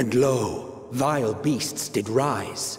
And lo, vile beasts did rise.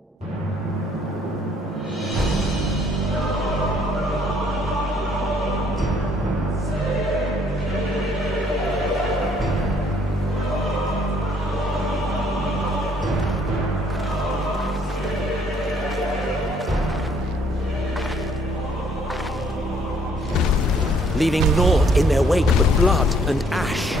leaving naught in their wake but blood and ash.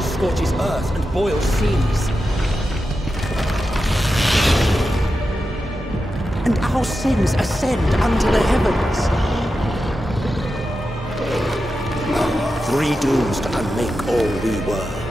Scorches earth and boils seas. And our sins ascend unto the heavens. Three dooms to unmake all we were.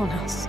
Upon us.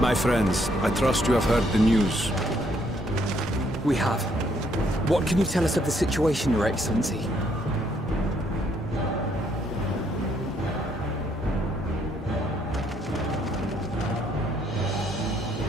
My friends, I trust you have heard the news. We have. What can you tell us of the situation, Your Excellency?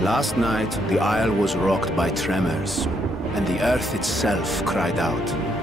Last night, the Isle was rocked by tremors and the earth itself cried out.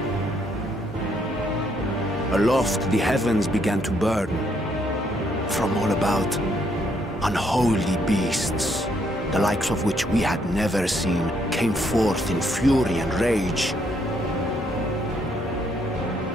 Aloft, the heavens began to burn. From all about, unholy beasts, the likes of which we had never seen, came forth in fury and rage.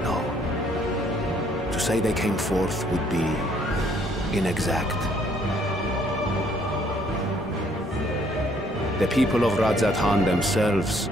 No. To say they came forth would be inexact. The people of Radz-at-Han themselves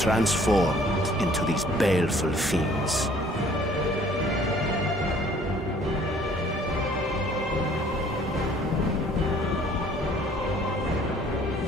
transformed into these baleful fiends.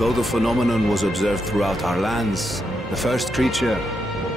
Though the phenomenon was observed throughout our lands, the first creature,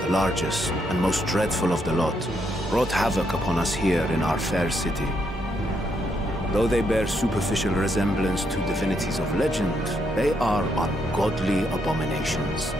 the largest and most dreadful of the lot, wrought havoc upon us here in our fair city. Though they bear superficial resemblance to divinities of legend, they are ungodly abominations.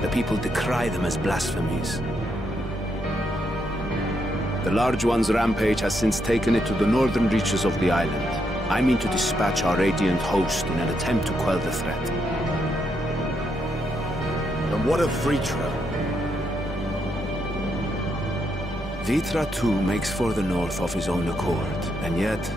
The people decry them as blasphemies. The Large One's rampage has since taken it to the northern reaches of the island. I mean to dispatch our Radiant host in an attempt to quell the threat. And what of Vritra? Vritra too makes for the north of his own accord, and yet...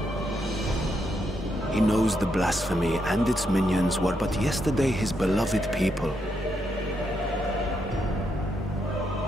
He knows the blasphemy and its minions were but yesterday his beloved people.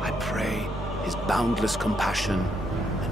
I pray his boundless compassion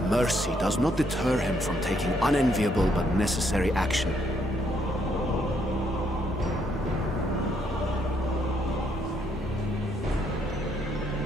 mercy does not deter him from taking unenviable but necessary action.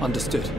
Understood.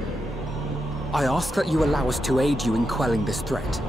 I ask that you allow us to aid you in quelling this threat.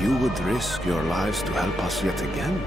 You would risk your lives to help us yet again?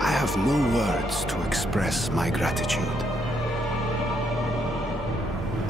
I have no words to express my gratitude.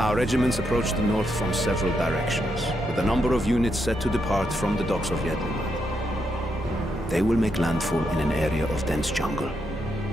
Our regiments approach the north from several directions, with a number of units set to depart from the docks of Yedlihmad. They will make landfall in an area of dense jungle,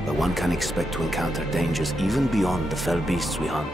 where one can expect to encounter dangers even beyond the fell beasts we hunt.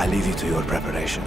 I leave you to your preparation.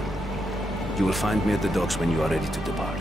You will find me at the docks when you are ready to depart.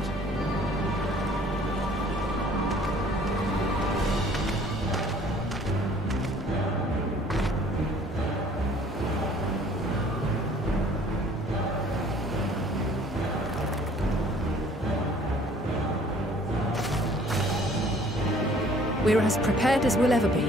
As prepared as we'll ever be.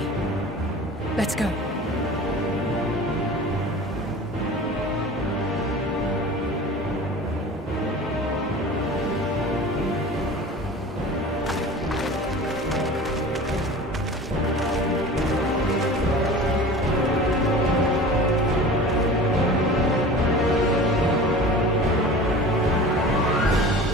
Let's go.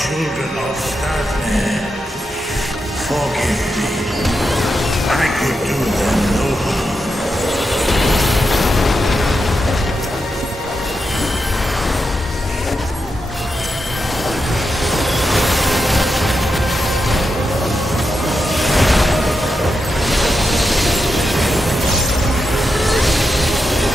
Children of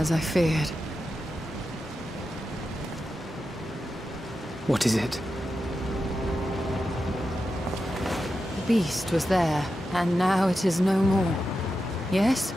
As I feared. What is it? The beast was there, and now it is no more. Yes?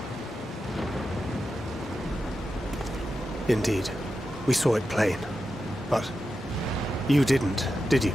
Indeed. We saw it plain. But you didn't, did you?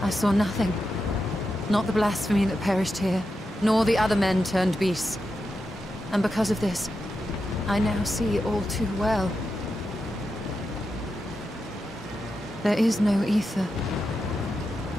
I saw nothing. Not the blasphemy that perished here, nor the other men turned beasts. And because of this, I now see all too well. There is no ether.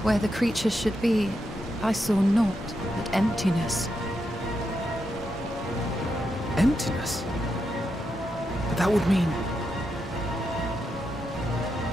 Where the creatures should be, I saw naught but emptiness. Emptiness? But that would mean...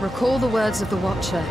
Recall the words of the Watcher.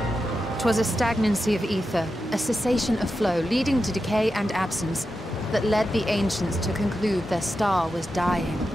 'Twas a stagnancy of ether, a cessation of flow, leading to decay and absence, that led the ancients to conclude their star was dying.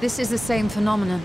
This is the same phenomenon.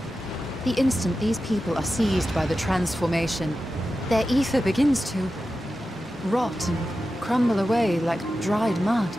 The instant these people are seized by the transformation, their ether begins to rot and crumble away like dried mud.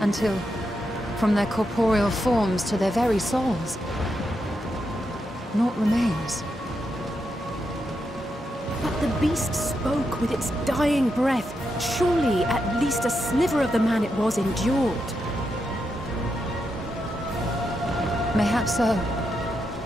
Until, from their corporeal forms to their very souls, naught remains. But the beast spoke with its dying breath. Surely at least a sliver of the man it was endured. Mayhap so.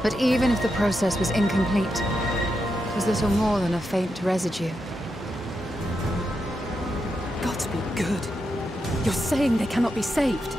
But even if the process was incomplete, it was little more than a faint residue. Gods be good. You're saying they cannot be saved?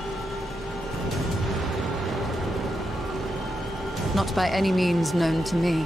Not by any means known to me.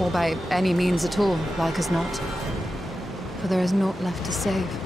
Or by any means at all, like as not. For there is naught left to save.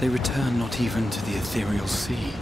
They return not even to the ethereal sea.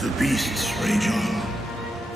The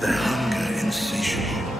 their hunger insatiable.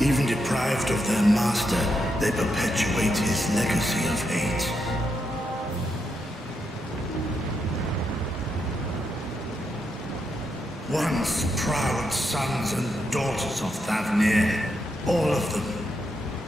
Even deprived of their master, they perpetuate his legacy of hate. Once proud sons and daughters of Thavnair, all of them,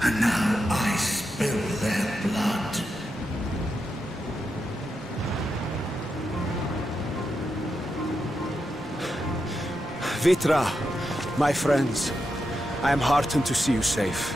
and now I spill their blood. Vrtra, my friends, I am heartened to see you safe.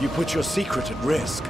You put your secret at risk.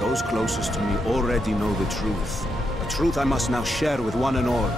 Those closest to me already know the truth. A truth I must now share with one and all.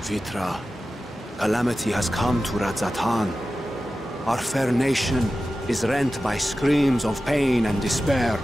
Vrtra, calamity has come to Radz-at-Han. Our fair nation is rent by screams of pain and despair.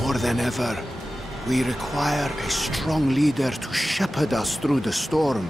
More than ever, we require a strong leader to shepherd us through the storm.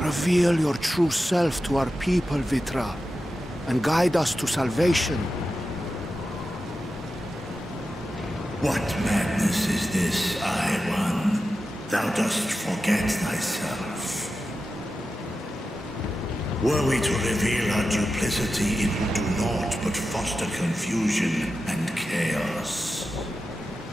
Reveal your true self to our people, Vrtra, and guide us to salvation. What madness is this, I One? Thou dost forget thyself. Were we to reveal our duplicity, it would do naught but foster confusion and chaos.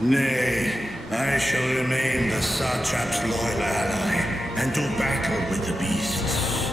Nay, I shall remain the Satrap's loyal ally and do battle with the beasts.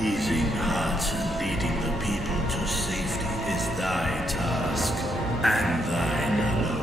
Easing hearts and leading the people to safety is thy task, and thine alone.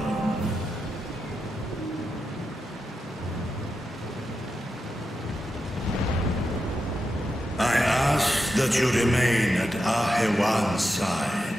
that you remain at Ahewan's side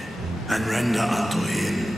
and render unto him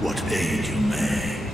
what aid you may.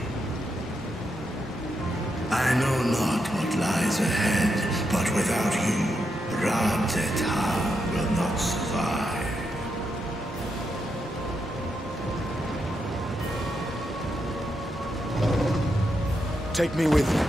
I know not what lies ahead, but without you, Radz-at-Han will not survive. Take me with you.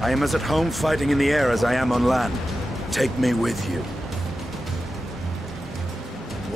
I am as at home fighting in the air as I am on land. Take me with you.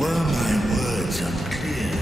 Were my words unclear?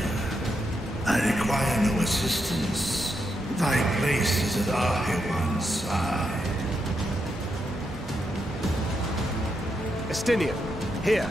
I require no assistance. Thy place is at Ahewan's side. Estinian, here.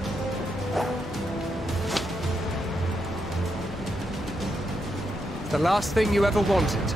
The last thing you ever wanted,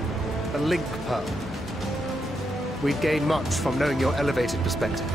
a link pearl. We'd gain much from knowing your elevated perspective.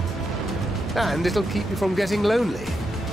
And it'll keep you from getting lonely,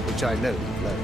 which I know you know.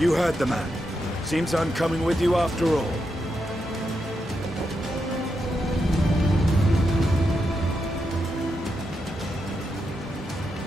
You heard the man. Seems I'm coming with you after all.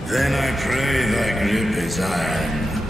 Then I pray thy grip is iron.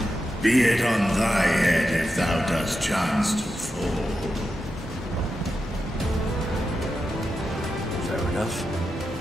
Be it on thy head if thou dost chance to fall.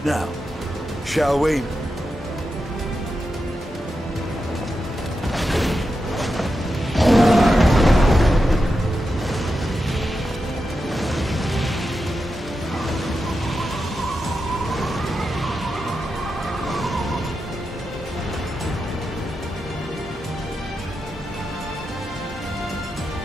Now, shall we?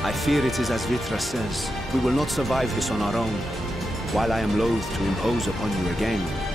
I fear it is as Vrtra says. We will not survive this on our own. While I am loath to impose upon you again,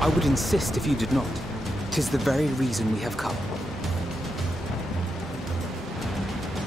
I would insist if you did not. Tis the very reason we have come.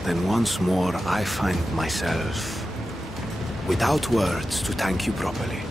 then once more I find myself without words to thank you properly.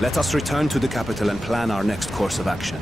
Let us return to the capital and plan our next course of action.